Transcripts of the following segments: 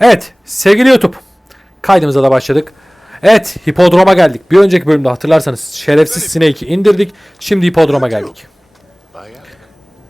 Evet sevgili YouTube. Kaydımıza da başladık. Evet hipodroma geldik. Bir önceki bölümde hatırlarsanız şerefsiz Snake'i indirdik. Şimdi hipodroma geldik.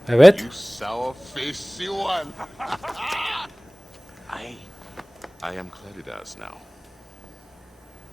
Evet. you sour face Siwan. I, I am Claridas now.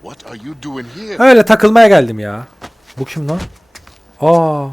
What are you doing here? Öyle takılmaya geldim ya. Bu kim lan? Aa,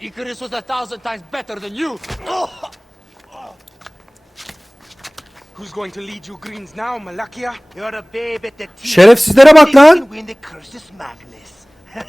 Icarus was a thousand times better than you. Who's going to lead you greens now, Malakia? You're a babe at the teeth. şerefsizlere bak lan. can win the curse's madness.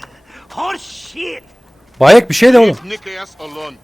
Horse shit! Bayek bir şey de oğlum. Nikias alone.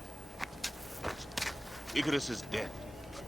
Icarus's death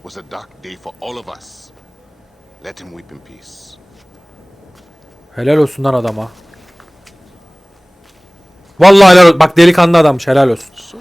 was a dark day for all of us. Let him weep in peace. Helal olsun lan adama. Vallahi helal olsun. Bak delikanlı adammış helal olsun. So,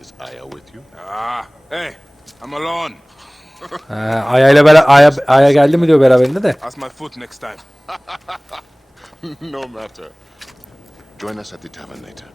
is Aya with you? Ah, hey, I'm alone. Ee, Aya ile bera Aya, Aya geldi mi diyor beraberinde de. Ask my foot next time. no matter. Join us at the tavern later.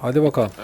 Hadi bakalım.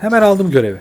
Hemen aldım görevi.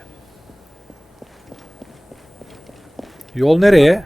Yol nereye?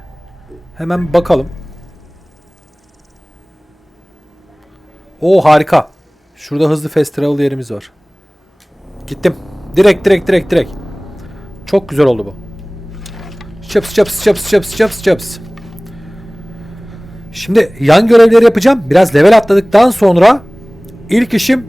Hemen bakalım. Oo harika. Şurada hızlı fast travel yerimiz var. Gittim. Direkt direkt direkt direkt. Çok güzel oldu bu. Çıps çıps çıps çıps çıps çıps. Şimdi yan görevleri yapacağım. Biraz level atladıktan sonra ilk işim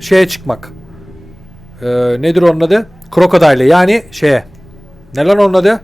şeye çıkmak. Ee, nedir onun adı? Krokodile yani şeye. Ne lan onun adı?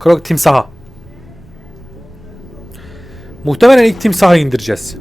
Krok timsaha. Muhtemelen ilk timsahı indireceğiz.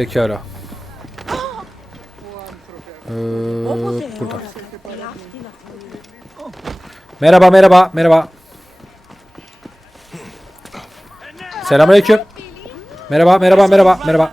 Pekala. Ee, burada. Merhaba merhaba merhaba. Selamünaleyküm. Merhaba merhaba merhaba merhaba.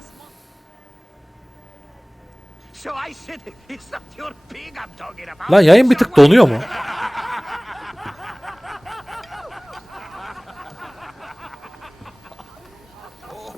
Lan yayın bir tık donuyor mu?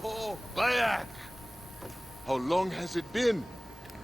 Oh, Bayak! How long has it been?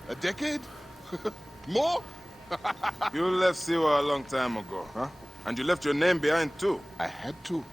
A decade? More? You left Siwa a long time ago, huh? And you left your name behind too. I had to.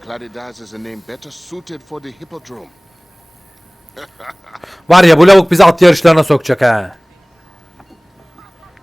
Claridas is a name better suited for the hippodrome. Var ya bu lavuk bizi at yarışlarına sokacak ha.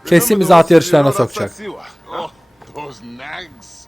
Kesin bizi at yarışlarına sokacak. Oh, those nags!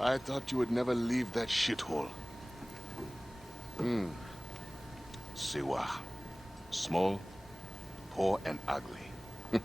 I thought you would never leave that shithole. Hmm. Siwa. Small, poor, and ugly.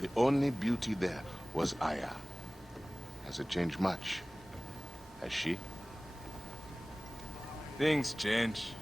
the only beauty there was Aya. Has it changed much? Has she? Things change.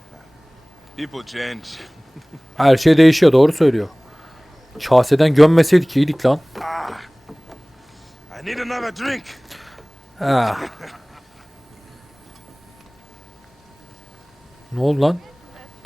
People change. Her şey değişiyor doğru söylüyor. Kaseden gömmeseydik iyiydik lan. I need another drink. Ah. Ne oldu lan?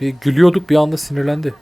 Bir gülüyorduk bir anda sinirlendi.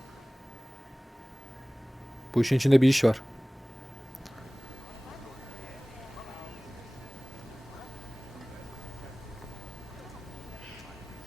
Bu işin içinde bir iş var.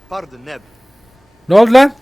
Pardon, Neb. Ne oldu lan?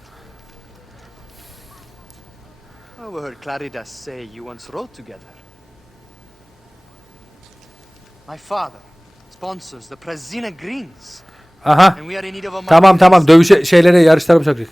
I overheard Claridas say you once rode together. My father sponsors the Prezina Greens, Aha. and we are in need of a Tamam tamam dövüşe şeylere yarışlara bıraktık.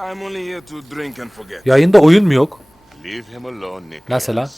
I'm only here to drink and forget. Yayında oyun mu yok? Leave him alone, Nick. Mesela?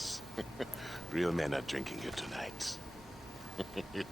Real men are drinking here tonight.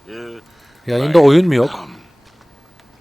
Yayında oyun mu yok?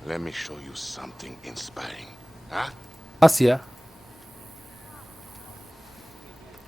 Let me show you something inspiring. Huh? Nasıl ya?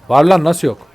Var lan nasıl yok?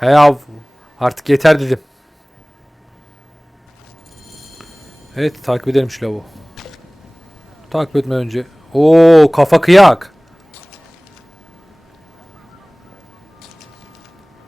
He ya artık yeter dedim. Evet takip edelim şu lavuğu. Takip etme önce. Oo kafa kıyak.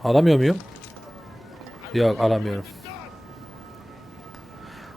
Alamıyor muyum? Yok alamıyorum.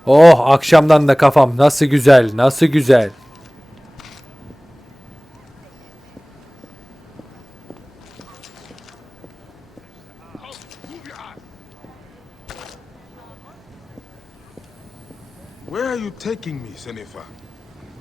Oh akşamdan da kafam nasıl güzel nasıl güzel. Where are you taking me, Senefa?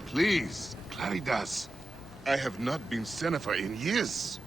Please, Claridas. I have not been Senefer in years.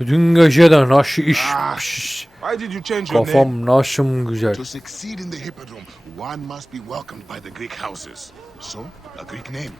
Dün gece de nasıl işmiş. Why did you change your name? Kafam nasıl güzel. To succeed in the Hippodrome, one must be welcomed by the Greek houses. So, a Greek name.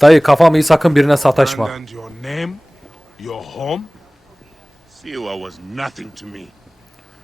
Dayı kafamı sakın birine sataşma. And, and your name? Your home? Siwa was nothing to me.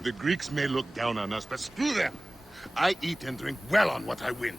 The Greeks may look down on us, but screw them! I eat and drink well on what I win.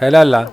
Helala.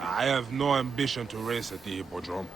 I have no ambition to race at the hippodrome.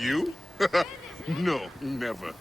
You? no, never.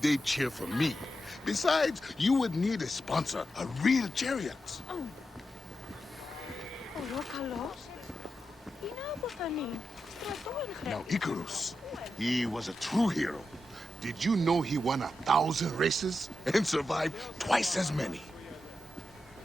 They cheer for me. Besides, you would need a sponsor, a real chariot. Oh. Oh, Now, Icarus, he was a true hero. Did you know he won a thousand races and survived twice as many?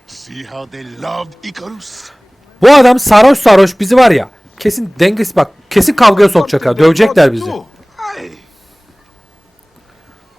See how they loved Icarus? Bu adam sarhoş sarhoş bizi var ya. Kesin Dengis bak kesin kavgaya sokacak ha. Dövecekler bizi.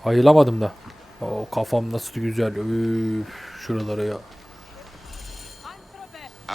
Ayılamadım da. O kafam nasıl güzel. Üf, şuralara ya.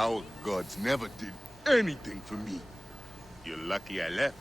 Our gods never did anything for me. You're lucky I left.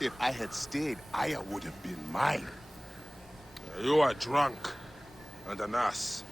If I had stayed, Aya would have been mine. you are drunk and an ass.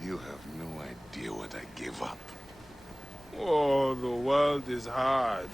You have no idea what I gave up. Oh, the world is hard.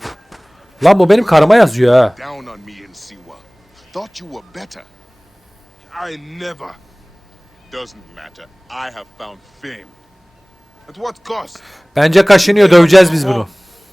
Lan bu benim karıma yazıyor ha. Down on me in Siwa. Thought you were better. I never. Doesn't matter. I have found fame. At what cost? Bence kaşınıyor döveceğiz biz bunu.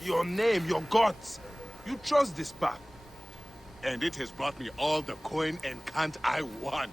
Your name, your gods. You trust this path. And it has brought me all the coin and cant I want.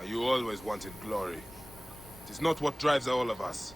And you always wanted glory. It is not what drives all of us.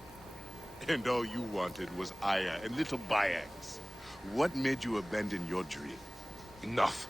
And all you wanted was Aya and little Bayags. What made you abandon your dream? Enough.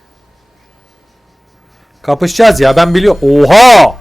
Kapışacağız ya ben biliyorum. Oha!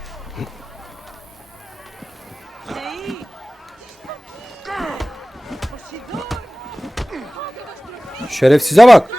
Şerefsize bak.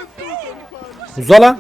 Uza lan.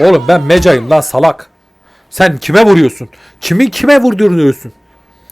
Oğlum ben mecayım lan salak. Sen kime vuruyorsun? Kimin kime vurduruyorsun?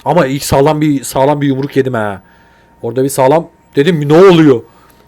Ama ilk sağlam bir sağlam bir yumruk yedim ha. Orada bir sağlam dedim ne oluyor?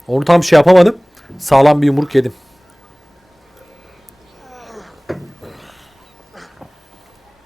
Onu tam şey yapamadım. Sağlam bir yumruk yedim.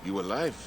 You alive?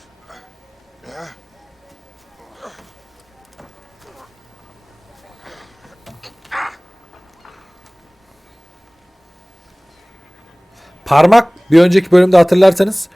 Parmak bir önceki bölümde hatırlarsanız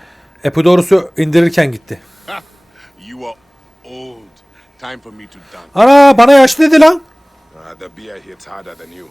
Epidorus'u indirirken gitti. Ana bana yaşlı dedi lan. Ah, the beer hits harder than you.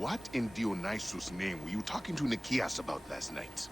What in Dionysus' name were you talking to Nikias about last night?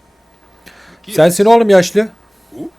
Sensin oğlum yaşlı. Who?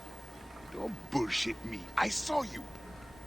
Don't bullshit me. I saw you.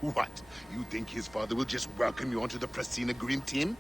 What? You think his father will just welcome you onto the Prasina Green team?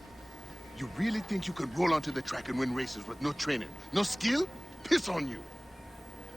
You really think you could roll onto the track and win races with no training, no skill? Piss on you.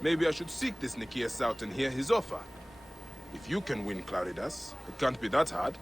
Maybe I should seek this Nikias out and hear his offer. If you can win Claridas, it can't be that hard.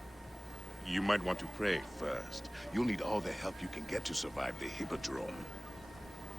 You might want to pray first. You'll need all the help you can get to survive the Hippodrome.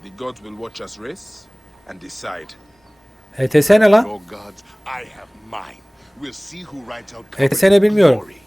The gods will watch us race and decide. HTS ne lan? Your gods, I have mine. We'll see who rides out Evet, covered bilmiyorum. glory.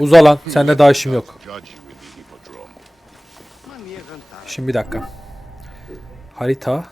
Uza lan. Seninle daha işim yok. Şimdi bir dakika. Harita.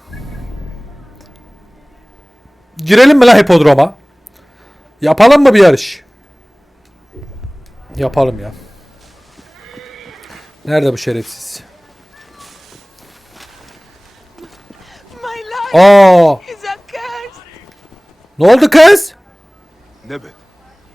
Girelim mi lan hipodroma? Yapalım mı bir yarış? Yapalım ya. Nerede bu şerefsiz? Aa, ne oldu kız? Nebet,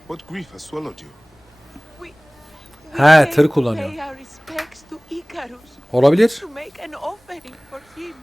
what grief has swallowed you? He, tır kullanıyor. Olabilir. to make an offering for him,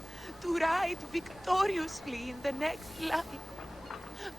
to ride victoriously in the next life.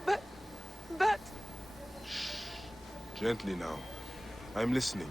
But, but, Gently now. I'm listening.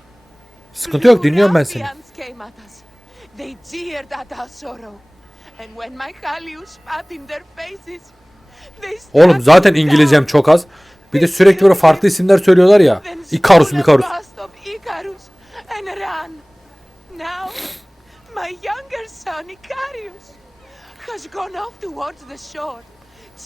Sıkıntı yok dinliyorum ben seni. Came at us. They jeered at our sorrow. And when my Halius spat in their faces, they Oğlum zaten İngilizcem çok az. Bir de sürekli böyle farklı isimler söylüyorlar ya. Ikarus, stole Mikarus. the bust of Icarus and ran. Now, my younger son Icarius has gone off towards the shore,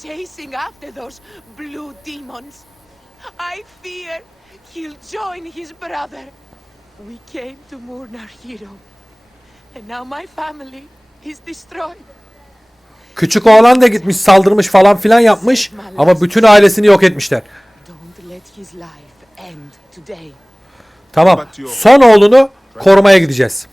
chasing after those blue demons. I fear he'll join his brother. We came to mourn our hero, and now my family is destroyed. Küçük oğlan da gitmiş saldırmış falan filan yapmış. Ama bütün ailesini yok etmişler. Tamam. Son oğlunu korumaya gideceğiz.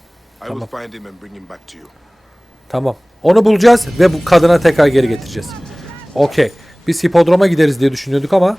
You. Tamam. Onu bulacağız ve bu kadına tekrar geri getireceğiz. Okey. Biz hipodroma gideriz diye düşünüyorduk ama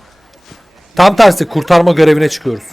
tam tersi kurtarma görevine çıkıyoruz.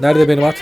Nerede benim at?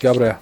Gel buraya.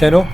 Sen o.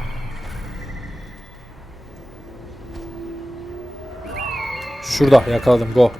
Şurada yakaladım. Go.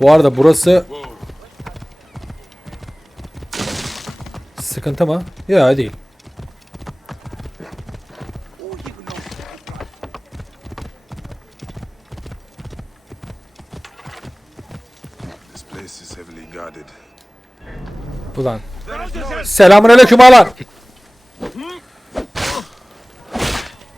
Bu arada burası sıkıntı mı? Ya değil. Ulan. Selamünaleyküm ağalar.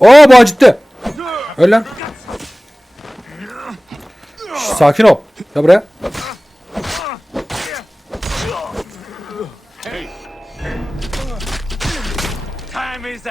Oo bu acıttı. Öl lan. Sakin ol. Gel buraya.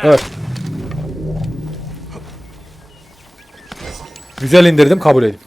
Evet. Güzel indirdim kabul edin.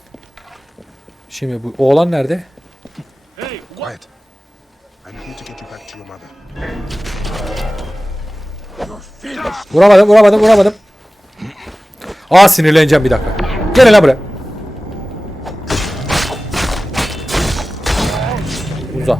Şimdi bu oğlan nerede? Quiet. I'm here to get you back to your mother. Vuramadım, vuramadım, vuramadım. Aa sinirleneceğim bir dakika. Gel lan buraya. Uza.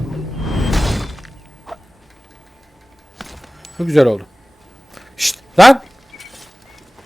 Bu güzel oldu. Şşt lan.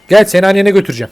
Gel seni annene götüreceğim.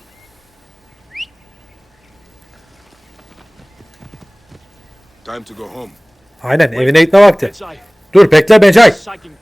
Time to go home. Aynen evine gitme vakti. Dur bekle Becay.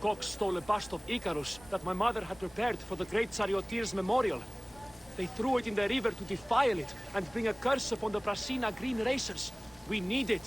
Cox stole a bust of Icarus that my mother had prepared for the great charioteer's memorial. They threw it in the river to defile it and bring a curse upon the Brasina Green Racers. We need it.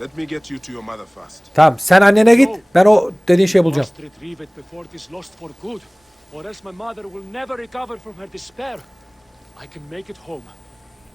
Let me get you to your mother first. Tamam sen annene git. Ben o dediğin şeyi bulacağım. Must retrieve it before it is lost for good, or else my mother will never recover from her despair. I can make it home,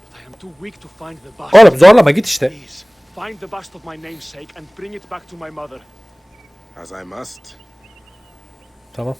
but I am too weak to find the bust. Oğlum zorlama git işte. Please, find the bust of my namesake and bring it back to my mother. As I must. Tamam.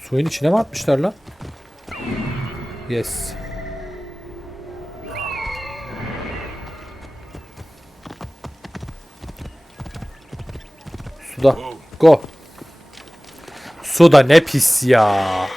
Suyun içine mi atmışlar lan? Yes. Suda. Go. Suda ne pis ya.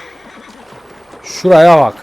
Şuraya bak.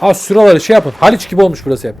Ha şuraları şey yapın. Haliç gibi olmuş burası hep.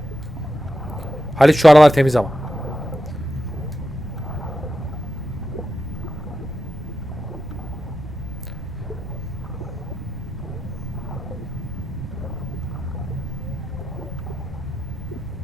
Haliç şu aralar temiz ama.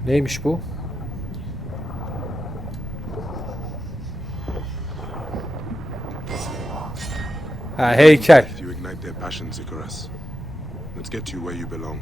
Neymiş bu? Ha heykel. Let's get you where you belong.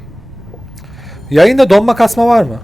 Yayında donma kasma var mı?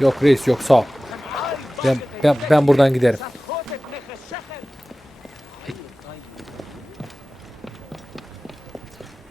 Yok reis yok sağ ol. Ben, ben, ben buradan giderim.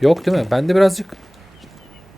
Yok değil mi? Bende birazcık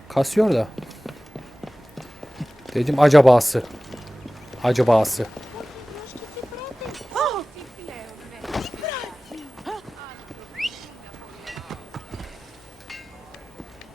kasıyor da. Dedim acabası. Acabası.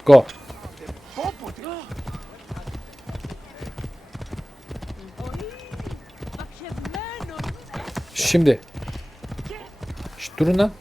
Go. Şimdi. Şşt, durun lan.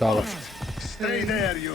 Var. Stay there, you.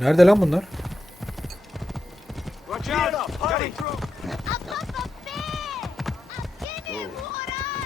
Nerede lan bunlar?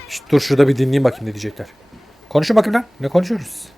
Şşt, dur şurada bir dinleyeyim bakayım ne diyecekler. Konuşun bakayım lan. Ne konuşuyoruz?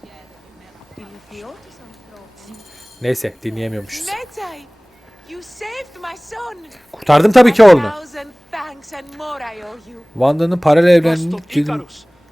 Neyse dinleyemiyormuşuz. Kurtardım tabii ki oğlunu. Wanda'nın paralel evrenine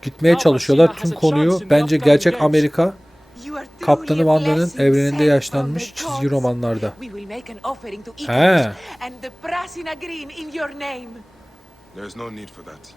gitmeye çalışıyorlar. Tüm konuyu bence gerçek Amerika Kaptanı Wanda'nın evreninde yaşlanmış the çizgi romanlarda. We will make an offering to He. Icarus and the Brasina Green in your name. There is no need for that.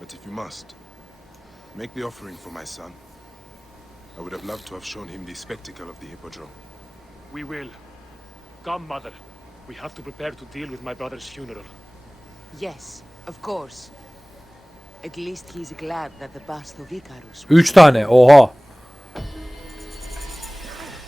But if you must, make the offering for my son. I would have loved to have shown him the spectacle of the hippodrome. We will. Come, mother. We have to prepare to deal with my brother's funeral. Yes, of course. At least he's glad that the bust of Icarus 3 tane. Oha.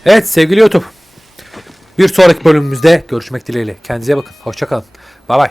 Evet sevgili YouTube. Bir sonraki bölümümüzde görüşmek dileğiyle. Kendinize bakın. Hoşçakalın. Bay bay.